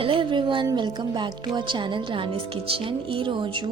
Hello everyone welcome back to our channel Rani's kitchen ఈరోజు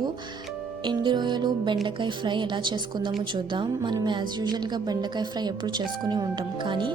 ఎండి రొయ్యలు బెండకాయ ఫ్రై ఎలా చేసుకుందామో చూద్దాం. మనం యాజ్ యూజువల్గా బెండకాయ ఫ్రై ఎప్పుడు చేసుకుని ఉంటాం కానీ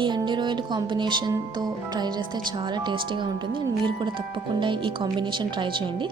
ఈ ఎండి రొయ్యలు కాంబినేషన్తో ట్రై చేస్తే చాలా టేస్టీగా ఉంటుంది. అండ్ మీరు కూడా తప్పకుండా ఈ కాంబినేషన్ ట్రై చేయండి.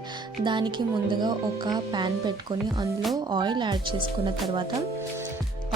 దానికి ముందుగా ఒక ప్యాన్ పెట్టుకొని అందులో ఆయిల్ యాడ్ చేసుకున్న తర్వాత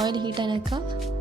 ఆయిల్ హీట్ అయినాక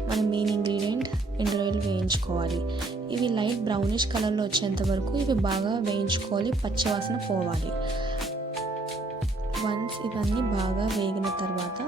మన మెయిన్ ఇంగ్రీడియంట్ ఎండు ఆయిల్ వేయించుకోవాలి. ఇవి లైట్ బ్రౌనిష్ కలర్లో వచ్చేంత వరకు ఇవి బాగా వేయించుకోవాలి పచ్చివాసన పోవాలి. వన్స్ ఇవన్నీ బాగా వేగిన తర్వాత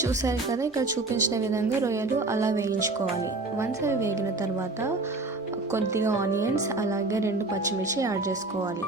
చూసారు కదా ఇక్కడ చూపించిన విధంగా రొయ్యలు అలా వేయించుకోవాలి. వన్స్ అవి వేగిన తర్వాత కొద్దిగా ఆనియన్స్ అలాగే రెండు పచ్చిమిర్చి యాడ్ చేసుకోవాలి.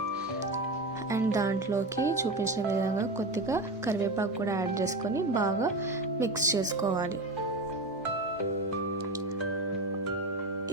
అండ్ దాంట్లోకి చూపించిన విధంగా కొద్దిగా కరివేపాకు కూడా యాడ్ చేసుకొని బాగా మిక్స్ చేసుకోవాలి.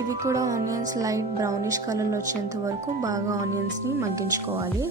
ఇవి కూడా ఆనియన్స్ లైట్ బ్రౌనిష్ కలర్లో వచ్చేంత వరకు బాగా ఆనియన్స్ని మగ్గించుకోవాలి.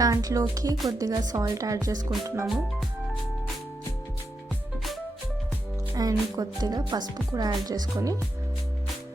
దాంట్లోకి కొద్దిగా సాల్ట్ యాడ్ చేసుకుంటున్నాము. అండ్ కొద్దిగా పసుపు కూడా యాడ్ చేసుకొని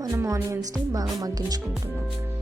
మనం ఆనియన్స్ని బాగా మగ్గించుకుంటున్నాం.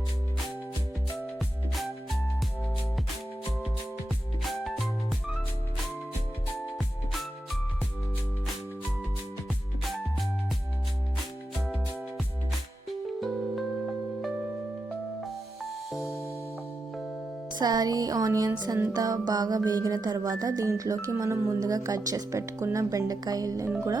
ఒకసారి ఆనియన్స్ అంతా బాగా వేగిన తర్వాత దీంట్లోకి మనం ముందుగా కట్ చేసి పెట్టుకున్న బెండకాయలను కూడా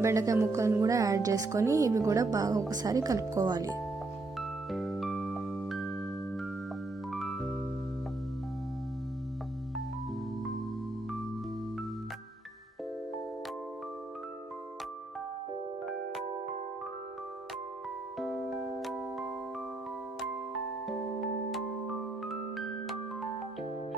బెండకాయ ముక్కలను కూడా యాడ్ చేసుకొని ఇవి కూడా బాగా ఒకసారి కలుపుకోవాలి.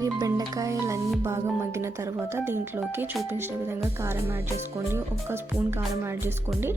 ఒకసారి బెండకాయలన్నీ బాగా మగ్గిన తర్వాత దీంట్లోకి చూపించిన విధంగా కారం యాడ్ చేసుకోండి. ఒక స్పూన్ కారం యాడ్ చేసుకోండి.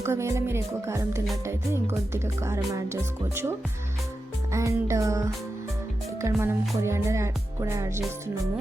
ఒకవేళ మీరు ఎక్కువ కారం తిన్నట్టయితే ఇంకొద్దిగా కారం యాడ్ చేసుకోవచ్చు. అండ్ ఇక్కడ మనం కొరియాండర్ కూడా యాడ్ చేస్తున్నాము.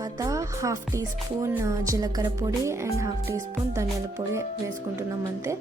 తర్వాత హాఫ్ టీ స్పూన్ జీలకర్ర పొడి అండ్ హాఫ్ టీ స్పూన్ ధనియాల పొడి వేసుకుంటున్నాం అంతే.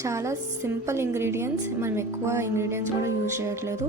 చాలా సింపుల్ ఇంగ్రీడియంట్స్ మనం ఎక్కువ ఇంగ్రీడియంట్స్ కూడా యూజ్ చేయట్లేదు.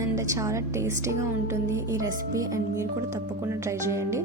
అండ్ చాలా టేస్టీగా ఉంటుంది ఈ రెసిపీ అండ్ మీరు కూడా తప్పకుండా ట్రై చేయండి.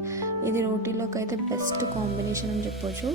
ఇది రోటీలోకి అయితే బెస్ట్ కాంబినేషన్ అని చెప్పొచ్చు.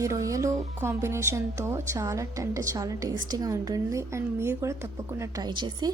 ఈ రొయ్యలు కాంబినేషన్తో చాలా అంటే చాలా టేస్టీగా ఉంటుంది అండ్ మీరు కూడా తప్పకుండా ట్రై చేసి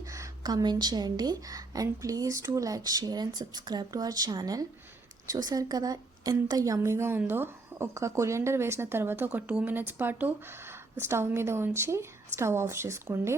కమెంట్ చేయండి. And please to like share and subscribe to our channel. చూసారు కదా ఎంత యమ్మీగా ఉందో. ఒక కొరియండర్ వేసిన తర్వాత ఒక టూ మినిట్స్ పాటు స్టవ్ మీద ఉంచి స్టవ్ ఆఫ్ చేసుకోండి.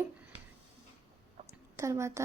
తర్వాత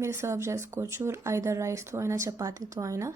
మీరు సర్వ్ చేసుకోవచ్చు ఐదర్ రైస్తో అయినా చపాతీతో అయినా.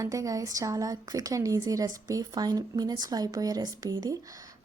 అంతే గైస్ చాలా quick and easy recipe five మినిట్స్లో అయిపోయే రెసిపీ ఇది.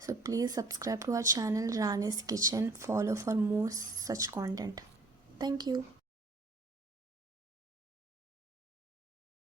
So please subscribe to our channel Rani's kitchen follow for more such content thank you